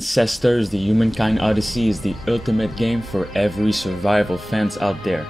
Ancestors The Humankind Odyssey is the ultimate game for every survival fans out there.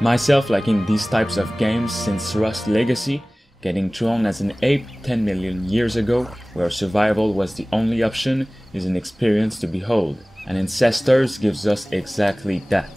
Myself liking these types of games since Rust Legacy, getting thrown as an ape 10 million years ago, where survival was the only option, is an experience to behold. And Ancestors gives us exactly that.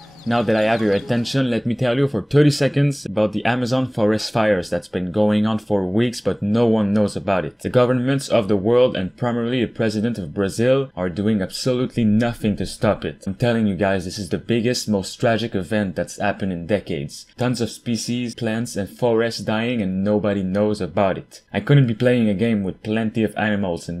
Now that I have your attention, let me tell you for 30 seconds about the Amazon forest fires that's been going on for weeks but no one knows about it. The governments of the world and primarily the president of Brazil are doing absolutely nothing to stop it. I'm telling you guys, this is the biggest, most tragic event that's happened in decades. Tons of species, plants and forests dying and nobody knows about it. I couldn't be playing a game with plenty of animals and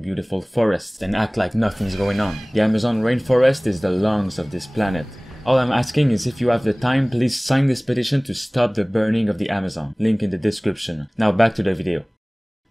beautiful forests and act like nothing's going on. The Amazon rainforest is the lungs of this planet. All I'm asking is if you have the time, please sign this petition to stop the burning of the Amazon. Link in the description. Now back to the video.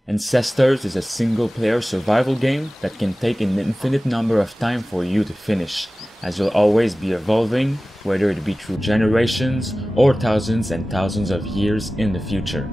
Ancestors is a single player survival game that can take an infinite number of time for you to finish, as you'll always be evolving, whether it be through generations or thousands and thousands of years in the future.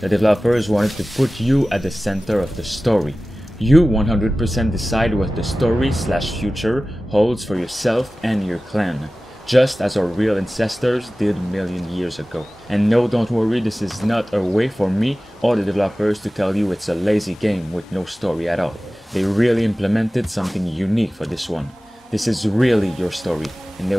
The developers wanted to put you at the center of the story. You 100% decide what the story slash future holds for yourself and your clan, just as our real ancestors did million years ago. And no, don't worry, this is not a way for me or the developers to tell you it's a lazy game with no story at all. They really implemented something unique for this one. This is really your story, and there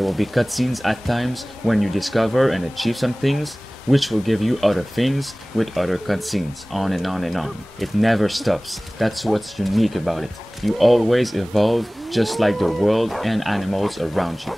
will be cutscenes at times when you discover and achieve some things which will give you other things with other cutscenes, on and on and on. It never stops. That's what's unique about it. You always evolve just like the world and animals around you.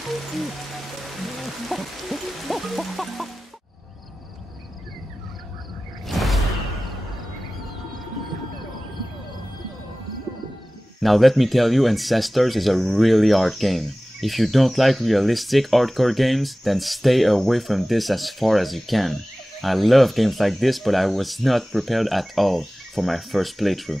Now let me tell you Ancestors is a really hard game. If you don't like realistic hardcore games, then stay away from this as far as you can. I love games like this but I was not prepared at all for my first playthrough.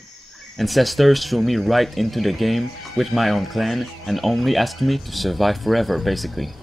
Ancestors threw me right into the game with my own clan and only asked me to survive forever basically.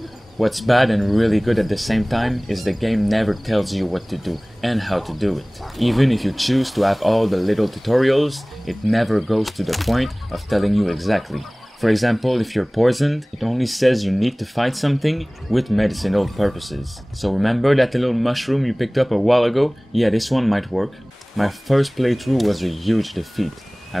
What's bad and really good at the same time is the game never tells you what to do and how to do it. Even if you choose to have all the little tutorials, it never goes to the point of telling you exactly. For example, if you're poisoned, it only says you need to fight something with medicinal purposes. So remember that little mushroom you picked up a while ago? Yeah, this one might work. My first playthrough was a huge defeat. I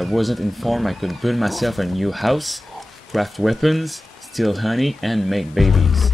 wasn't informed I could build myself a new house, craft weapons, steal honey and make babies.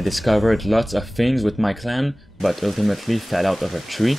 I discovered lots of things with my clan, but ultimately fell out of a tree.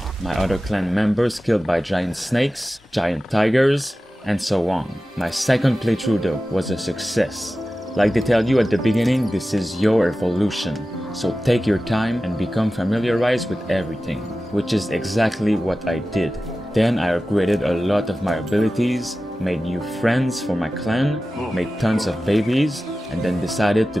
My other clan members killed by giant snakes, giant tigers, and so on. My second playthrough though was a success. Like they tell you at the beginning, this is your evolution. So take your time and become familiarized with everything, which is exactly what I did. Then I upgraded a lot of my abilities, made new friends for my clan, made tons of babies, and then decided to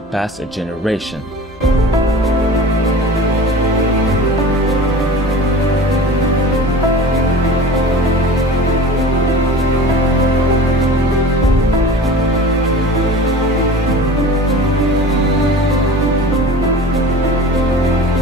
pass a generation.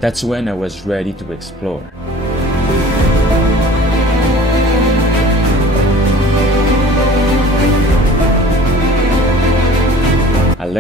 That's when I was ready to explore.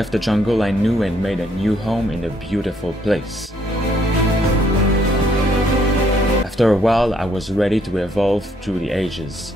left the jungle I knew and made a new home in a beautiful place. After a while, I was ready to evolve through the ages.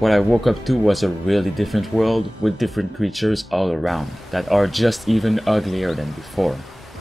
What I woke up to was a really different world with different creatures all around that are just even uglier than before.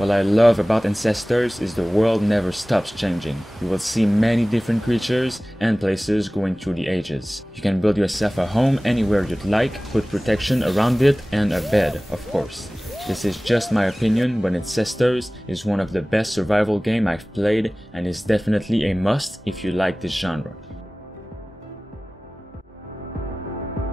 What I love about Ancestors is the world never stops changing. You will see many different creatures and places going through the ages. You can build yourself a home anywhere you'd like, put protection around it, and a bed, of course. This is just my opinion, but Ancestors is one of the best survival game I've played and is definitely a must if you like this genre.